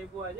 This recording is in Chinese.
飞过去。